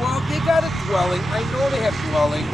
Well, they got a dwelling. I know they have dwellings.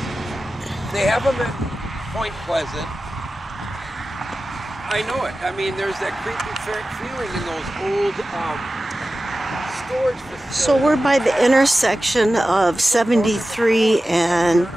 They have them at Point Pleasant. I know it. I mean, there's that creepy fe- feeling in those old um, storage facilities. So we're by the intersection of 73 and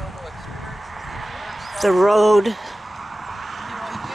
the road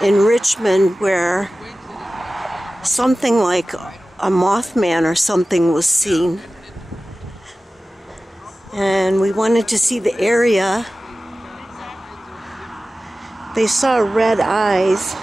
in Richmond where something like a Mothman or something was seen. And we wanted to see the area. They saw red eyes.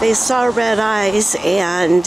They saw red eyes and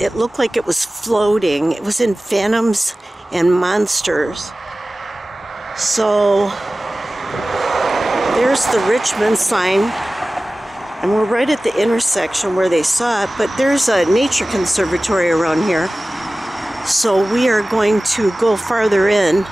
it looked like it was floating. It was in phantoms and monsters. So there's the Richmond sign. And we're right at the intersection where they saw it, but there's a nature conservatory around here. So we are going to go farther in.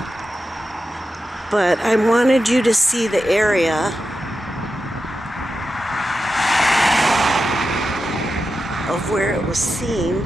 But I wanted you to see the area of where it was seen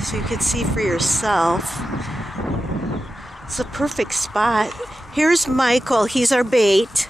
so you could see for yourself. It's a perfect spot. Here's Michael, he's our bait.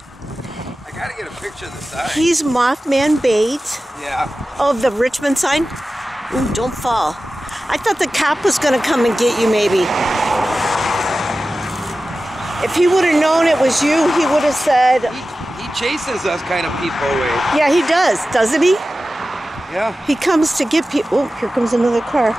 I gotta get a picture of the side. He's Mothman bait. Yeah. Oh, the Richmond sign? Ooh, don't fall. I thought the cop was gonna come and get you maybe. If he would have known it was you, he would have said, He, he chases us kind of people away. yeah, he does, doesn't he? Yeah. He comes to get people. Oh, here comes another car.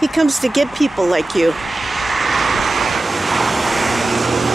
He comes to get people like you.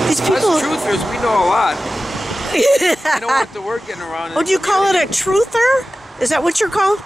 These Us people. truthers, we know a lot. I know what the word getting around oh, is. Would you call it a truther? Is that what you're called?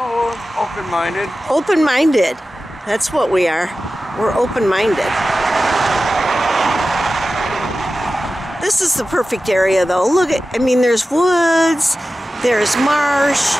Oh, open-minded. Open minded. That's what we are. We're open minded. This is the perfect area though. Look at, I mean, there's woods, there's marsh,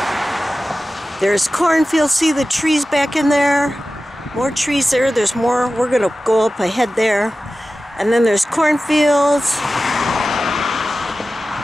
there's cornfields. See the trees back in there? More trees there. There's more. We're going to go up ahead there. And then there's cornfields.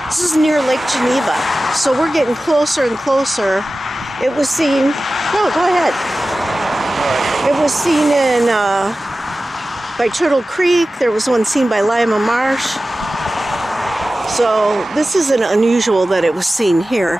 This is near Lake Geneva. So we're getting closer and closer. It was seen. No, go ahead. It was seen in uh, by Turtle Creek. There was one seen by Lima Marsh. So this isn't unusual that it was seen here.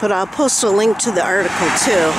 But I'll post a link to the article too.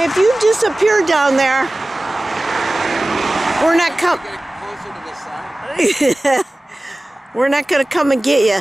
If you disappear down there, we're not com- we're not gonna come and get you.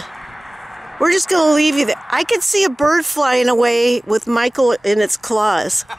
We're just gonna leave you there. I could see a bird flying away with Michael in its claws.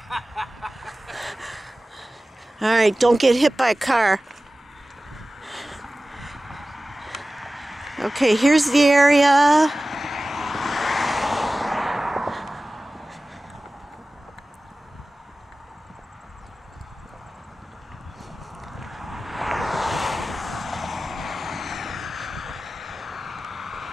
All right, don't get hit by a car. Okay, here's the area.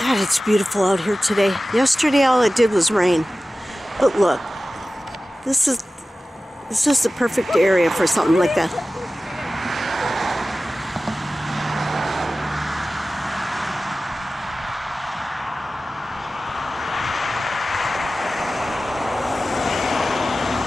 God, it's beautiful out here today. Yesterday, all it did was rain. But look, this is this is the perfect area for something like that.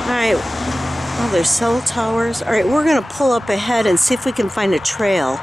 All right. Oh, there's cell towers. All right, we're gonna pull up ahead and see if we can find a trail,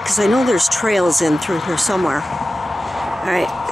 because I know there's trails in through here somewhere. All right.